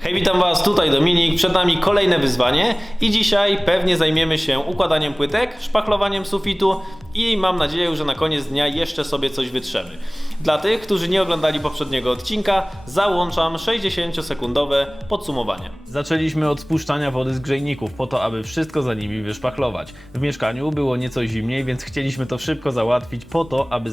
Hej, witam Was, tutaj Dominik. Przed nami kolejne wyzwanie i dzisiaj pewnie zajmiemy się układaniem płytek, szpachlowaniem sufitu i mam nadzieję, że na koniec dnia jeszcze sobie coś wytrzemy. Dla tych, którzy nie oglądali poprzedniego odcinka, załączam 60-sekundowe podsumowanie. Zaczęliśmy od spuszczania wody z grzejników po to, aby wszystko za nimi wyszpachlować. W mieszkaniu było nieco zimniej, więc chcieliśmy to szybko załatwić po to, aby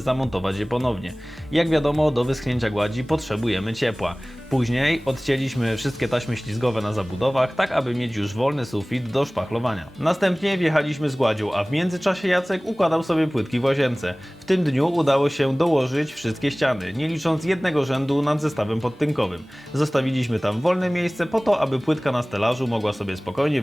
zamontować je ponownie. Jak wiadomo, do wyschnięcia gładzi potrzebujemy ciepła. Później odcięliśmy wszystkie taśmy ślizgowe na zabudowach, tak aby mieć już wolny sufit do szpachlowania. Następnie wjechaliśmy z gładzią, a w międzyczasie Jacek układał sobie płytki w łazience. W tym dniu udało się dołożyć wszystkie ściany, nie licząc jednego rzędu nad zestawem podtynkowym. Zostawiliśmy tam wolne miejsce po to, aby płytka na stelażu mogła sobie spokojnie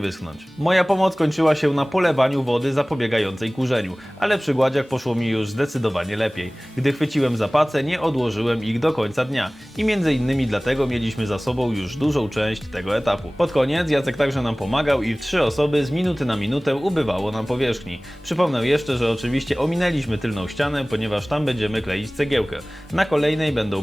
wyschnąć. Moja pomoc kończyła się na polewaniu wody zapobiegającej kurzeniu, ale przy gładziach poszło mi już zdecydowanie lepiej. Gdy chwyciłem zapacę, nie odłożyłem ich do końca dnia i między innymi dlatego mieliśmy za sobą już dużą część tego etapu. Pod koniec Jacek także nam pomagał i w trzy osoby z minuty na minutę ubywało nam powierzchni. Przypomnę jeszcze, że oczywiście ominęliśmy tylną ścianę, ponieważ tam będziemy kleić cegiełkę. Na kolejnej będą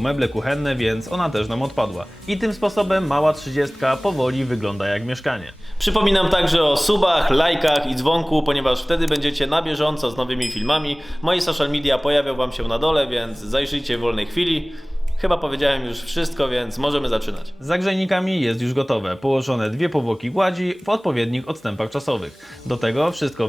meble kuchenne, więc ona też nam odpadła. I tym sposobem mała trzydziestka powoli wygląda jak mieszkanie. Przypominam także o subach, lajkach i dzwonku, ponieważ wtedy będziecie na bieżąco z nowymi filmami. Moje social media pojawią Wam się na dole, więc zajrzyjcie w wolnej chwili. Chyba powiedziałem już wszystko, więc możemy zaczynać. Z zagrzejnikami jest już gotowe. Położone dwie powłoki gładzi w odpowiednich odstępach czasowych. Do tego wszystko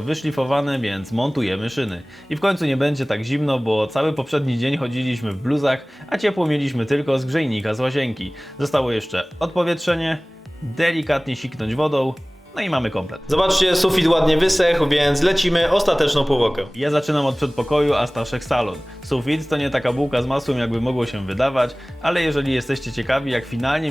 wyszlifowane, więc montujemy szyny. I w końcu nie będzie tak zimno, bo cały poprzedni dzień chodziliśmy w bluzach, a ciepło mieliśmy tylko z grzejnika z łazienki. Zostało jeszcze odpowietrzenie, delikatnie siknąć wodą, no i mamy komplet. Zobaczcie, sufit ładnie wysechł, więc lecimy ostateczną powłokę. Ja zaczynam od przedpokoju, a Staszek salon. Sufit to nie taka bułka z masłem, jakby mogło się wydawać, ale jeżeli jesteście ciekawi, jak finalnie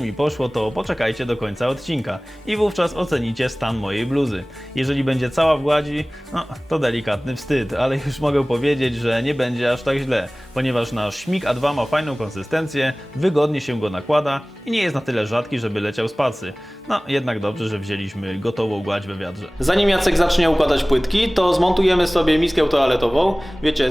mi poszło, to poczekajcie do końca odcinka i wówczas ocenicie stan mojej bluzy. Jeżeli będzie cała w gładzi, no to delikatny wstyd, ale już mogę powiedzieć, że nie będzie aż tak źle, ponieważ nasz śmig A2 ma fajną konsystencję, wygodnie się go nakłada i nie jest na tyle rzadki, żeby leciał z pacy. No, jednak dobrze, że wzięliśmy gotową gładź we wiadrze. Zanim Jacek zacznie układać płytki, to zmontujemy sobie miskę toaletową. Wiecie,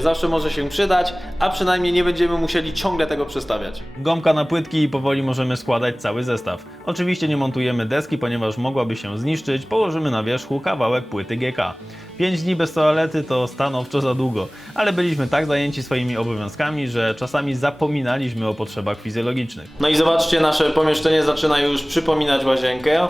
zawsze może się przydać, a przynajmniej nie będziemy musieli ciągle tego przestawiać. Gąbka na płytki i powoli możemy składać cały zestaw. Oczywiście nie montujemy deski, ponieważ mogłaby się zniszczyć, położymy na wierzchu kawałek płyty GK. 5 dni bez toalety to stanowczo za długo, ale byliśmy tak zajęci swoimi obowiązkami, że czasami zapominaliśmy o potrzebach fizjologicznych. No i zobaczcie, nasze pomieszczenie zaczyna już przypominać łazienkę.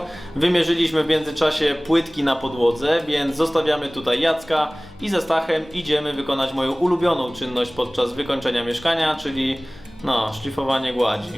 Wymierzyliśmy w międzyczasie płytki na podłodze, więc zostawiamy tutaj Jacka i ze Stachem idziemy wykonać moją ulubioną czynność podczas wykończenia mieszkania, czyli no, szlifowanie gładzi.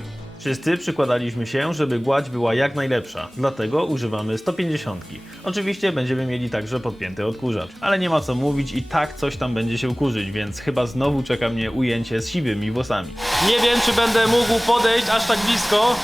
Wszyscy przykładaliśmy się, żeby gładź była jak najlepsza, dlatego używamy 150. Oczywiście będziemy mieli także podpięty odkurzacz, ale nie ma co mówić i tak coś tam będzie się kurzyć, więc chyba znowu czeka mnie ujęcie z siwymi włosami. Nie wiem, czy będę mógł podejść aż tak blisko,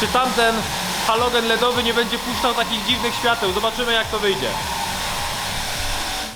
czy tamten halogen LEDowy nie będzie puszczał takich dziwnych świateł. Zobaczymy jak to wyjdzie.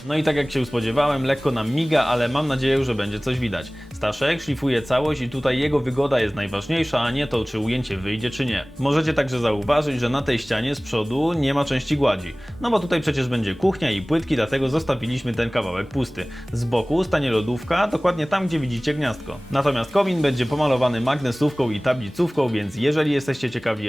No i tak jak się spodziewałem, lekko nam miga, ale mam nadzieję, że będzie coś widać. Staszek szlifuje całość i tutaj jego wygoda jest najważniejsza, a nie to, czy ujęcie wyjdzie, czy nie. Możecie także zauważyć, że na tej ścianie z przodu nie ma części gładzi. No bo tutaj przecież będzie kuchnia i płytki, dlatego zostawiliśmy ten kawałek pusty. Z boku stanie lodówka, dokładnie tam, gdzie widzicie gniazdko. Natomiast komin będzie pomalowany magnesówką i tablicówką, więc jeżeli jesteście ciekawi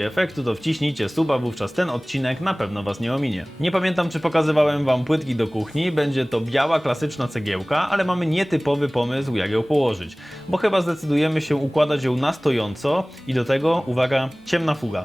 efektu, to wciśnijcie suba, wówczas ten odcinek na pewno Was nie ominie. Nie pamiętam, czy pokazywałem Wam płytki do kuchni, będzie to biała, klasyczna cegiełka, ale mamy nietypowy pomysł, jak ją położyć, bo chyba zdecydujemy się układać ją na stojąco i do tego, uwaga, ciemna fuga.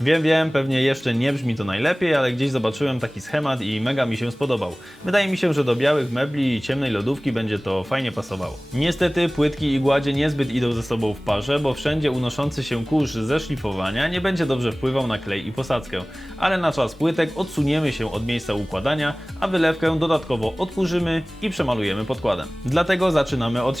Wiem, wiem, pewnie jeszcze nie brzmi to najlepiej, ale gdzieś zobaczyłem taki schemat i mega mi się spodobał. Wydaje mi się, że do białych mebli i ciemnej lodówki będzie to fajnie pasowało. Niestety płytki i gładzie niezbyt idą ze sobą w parze, bo wszędzie unoszący się kurz ze szlifowania nie będzie dobrze wpływał na klej i posadzkę. Ale na czas płytek odsuniemy się od miejsca układania, a wylewkę dodatkowo odkurzymy i przemalujemy podkładem. Dlatego zaczynamy od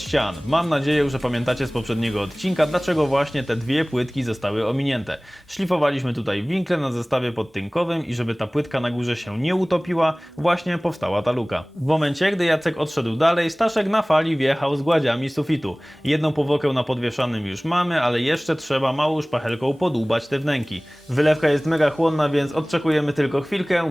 ścian. Mam nadzieję, że pamiętacie z poprzedniego odcinka, dlaczego właśnie te dwie płytki zostały ominięte. Szlifowaliśmy Ustawiliśmy tutaj winkle na zestawie podtynkowym i żeby ta płytka na górze się nie utopiła, właśnie powstała ta luka. W momencie, gdy Jacek odszedł dalej, Staszek na fali wjechał z gładziami sufitu. Jedną powłokę na podwieszanym już mamy, ale jeszcze trzeba małą szpachelką podłubać te wnęki. Wylewka jest mega chłonna, więc odczekujemy tylko chwilkę,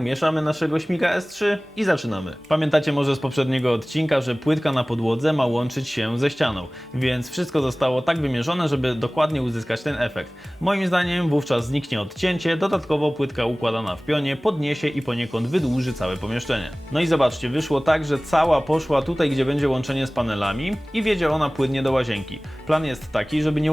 mieszamy naszego śmiga S3 i zaczynamy. Pamiętacie może z poprzedniego odcinka, że płytka na podłodze ma łączyć się ze ścianą, więc wszystko zostało tak wymierzone, żeby dokładnie uzyskać ten efekt. Moim zdaniem wówczas zniknie odcięcie, dodatkowo płytka układana w pionie podniesie i poniekąd wydłuży całe pomieszczenie. No i zobaczcie, wyszło tak, że cała poszła tutaj, gdzie będzie łączenie z panelami i wiedzie ona płynnie do łazienki. Plan jest taki, żeby nie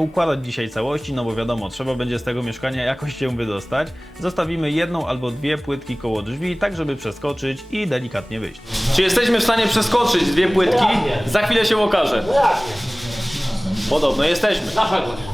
układać dzisiaj całości, no bo wiadomo, trzeba będzie z tego mieszkania jakoś się wydostać. Zostawimy jedną albo dwie płytki koło drzwi, tak żeby przeskoczyć i delikatnie wyjść. Czy jesteśmy w stanie przeskoczyć dwie płytki? Za chwilę się okaże. No Podobno jesteśmy. Na pewno.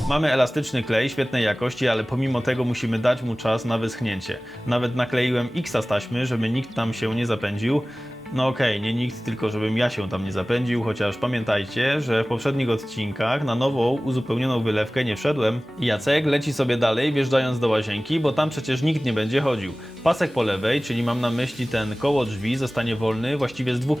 Mamy elastyczny klej świetnej jakości, ale pomimo tego musimy dać mu czas na wyschnięcie. Nawet nakleiłem X taśmy, żeby nikt tam się nie zapędził. No okej, nie nikt, tylko żebym ja się tam nie zapędził, chociaż pamiętajcie, że w poprzednich odcinkach na nową, uzupełnioną wylewkę nie wszedłem. Jacek leci sobie dalej, wjeżdżając do łazienki, bo tam przecież nikt nie będzie chodził. Pasek po lewej, czyli mam na myśli ten koło drzwi, zostanie wolny właściwie z dwóch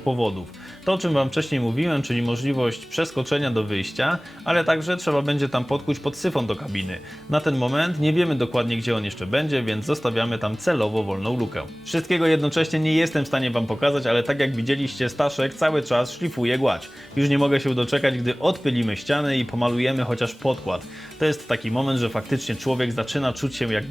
powodów. To, o czym Wam wcześniej mówiłem, czyli możliwość przeskoczenia do wyjścia, ale także trzeba będzie tam podkuć pod syfon do kabiny. Na ten moment nie wiemy dokładnie, gdzie on jeszcze będzie, więc zostawiamy tam celowo wolną lukę. Wszystkiego jednocześnie nie jestem w stanie Wam pokazać, ale tak jak widzieliście, Staszek cały czas szlifuje gładź. Już nie mogę się doczekać, gdy odpylimy ściany i pomalujemy chociaż podkład. To jest taki moment, że faktycznie człowiek zaczyna czuć się jak w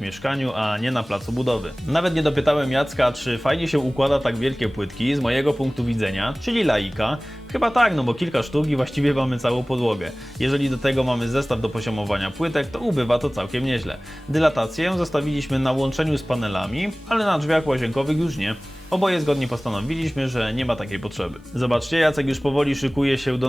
mieszkaniu, a nie na placu budowy. Nawet nie dopytałem Jacka, czy fajnie się układa tak wielkie płytki z mojego punktu widzenia, czyli laika. Chyba tak, no bo kilka sztuk i właściwie mamy całą podłogę. Jeżeli do tego mamy zestaw do poziomowania płytek, to ubywa to całkiem nieźle. Dylatację zostawiliśmy na łączeniu z panelami, ale na drzwiach łazienkowych już nie. Oboje zgodnie postanowiliśmy, że nie ma takiej potrzeby. Zobaczcie, Jacek już powoli szykuje się do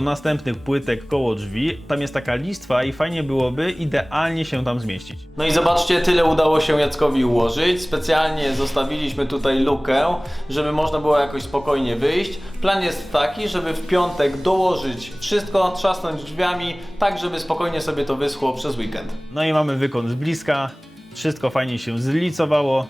następnych płytek koło drzwi. Tam jest taka listwa i fajnie byłoby idealnie się tam zmieścić. No i zobaczcie, tyle udało się Jackowi ułożyć. Specjalnie zostawiliśmy tutaj lukę, żeby można było jakoś spokojnie wyjść. Plan jest taki, żeby w piątek dołożyć wszystko, trzasnąć drzwiami, tak żeby spokojnie sobie to wyschło przez weekend. No i mamy wykon z bliska. Wszystko fajnie się zlicowało.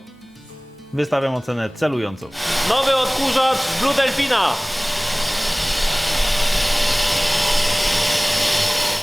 Wystawiam ocenę celującą. Nowy odkurzacz Blue Delfina!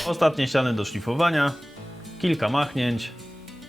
Ostatnie ściany do szlifowania, kilka machnięć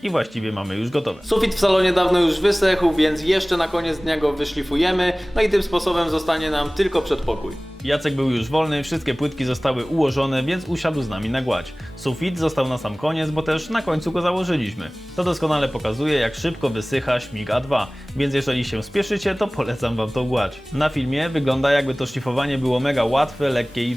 i właściwie mamy już gotowe. Sufit w salonie dawno już wysechł, więc jeszcze na koniec dnia go wyszlifujemy, no i tym sposobem zostanie nam tylko przedpokój. Jacek był już wolny, wszystkie płytki zostały ułożone, więc usiadł z nami na gładź. Sufit został na sam koniec, bo też na końcu go założyliśmy. To doskonale pokazuje, jak szybko wysycha śmig A2, więc jeżeli się spieszycie, to polecam Wam tą gładź. Na filmie wygląda jakby to szlifowanie było mega łatwe, lekkie i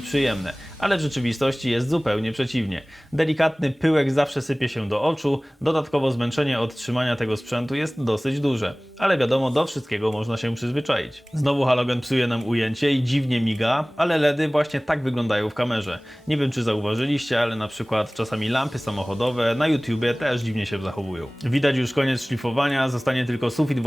przyjemne, ale w rzeczywistości jest zupełnie przeciwnie. Delikatny pyłek zawsze sypie się do oczu, dodatkowo zmęczenie od trzymania tego sprzętu jest dosyć duże, ale wiadomo, do wszystkiego można się przyzwyczaić. Znowu halogen psuje nam ujęcie i dziwnie miga, ale LEDy właśnie tak wyglądają w kamerze. Nie wiem czy zauważyliście, ale na przykład czasami lampy samochodowe na YouTubie też dziwnie się zachowują. Widać już koniec szlifowania, zostanie tylko sufit w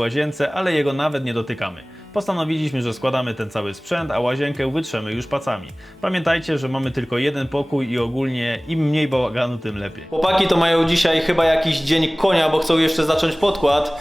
łazience, ale jego nawet nie dotykamy. Postanowiliśmy, że składamy ten cały sprzęt, a łazienkę wytrzemy już pacami. Pamiętajcie, że mamy tylko jeden pokój i ogólnie im mniej bałaganu, tym lepiej. Chłopaki to mają dzisiaj chyba jakiś dzień konia, bo chcą jeszcze zacząć podkład,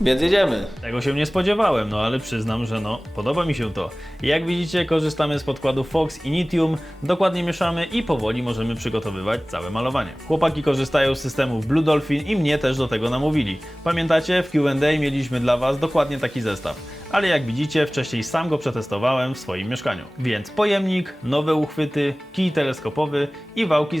więc jedziemy. Tego się nie spodziewałem, no ale przyznam, że no, podoba mi się to. Jak widzicie, korzystamy z podkładu Fox i Nitium, dokładnie mieszamy i powoli możemy przygotowywać całe malowanie. Chłopaki korzystają z systemów Blue Dolphin i mnie też do tego namówili. Pamiętacie, w Q&A mieliśmy dla Was dokładnie taki zestaw. Ale jak widzicie, wcześniej sam go przetestowałem w swoim mieszkaniu. Więc pojemnik, nowe uchwyty, kij teleskopowy i wałki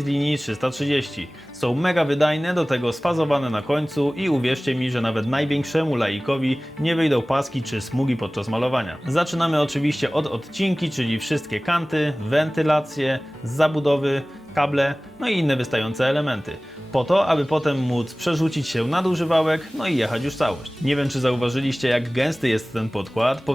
z linii 330. Są mega wydajne, do tego sfazowane na końcu i uwierzcie mi, że nawet największemu laikowi nie wyjdą paski czy smugi podczas malowania. Zaczynamy oczywiście od odcinki, czyli wszystkie kanty, wentylacje, zabudowy, kable, no i inne wystające elementy. Po to, aby potem móc przerzucić się na duży wałek, no i jechać już całość. Nie wiem, czy zauważyliście, jak gęsty jest ten podkład. Po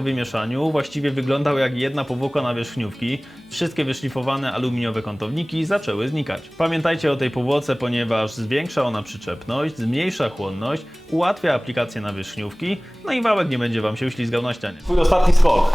wymieszaniu właściwie wyglądał jak jedna powłoka nawierzchniówki. Wszystkie wyszlifowane aluminiowe kątowniki zaczęły znikać. Pamiętajcie o tej powłoce, ponieważ zwiększa ona przyczepność, zmniejsza chłonność, ułatwia aplikację nawierzchniówki, no i wałek nie będzie Wam się ślizgał na ścianie. Twój ostatni skok.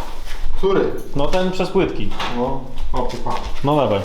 Który? No ten przez płytki. No, o. No dawaj.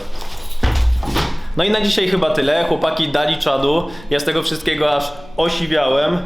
No i na dzisiaj chyba tyle. Chłopaki dali czadu. Ja z tego wszystkiego aż osiwiałem.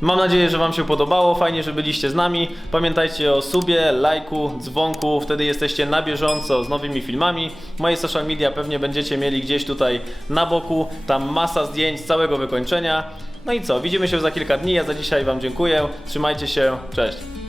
Mam nadzieję, że Wam się podobało. Fajnie, że byliście z nami. Pamiętajcie o subie, lajku, dzwonku. Wtedy jesteście na bieżąco z nowymi filmami. Moje social media pewnie będziecie mieli gdzieś tutaj na boku. Tam masa zdjęć całego wykończenia. No i co? Widzimy się za kilka dni. Ja za dzisiaj Wam dziękuję. Trzymajcie się. Cześć.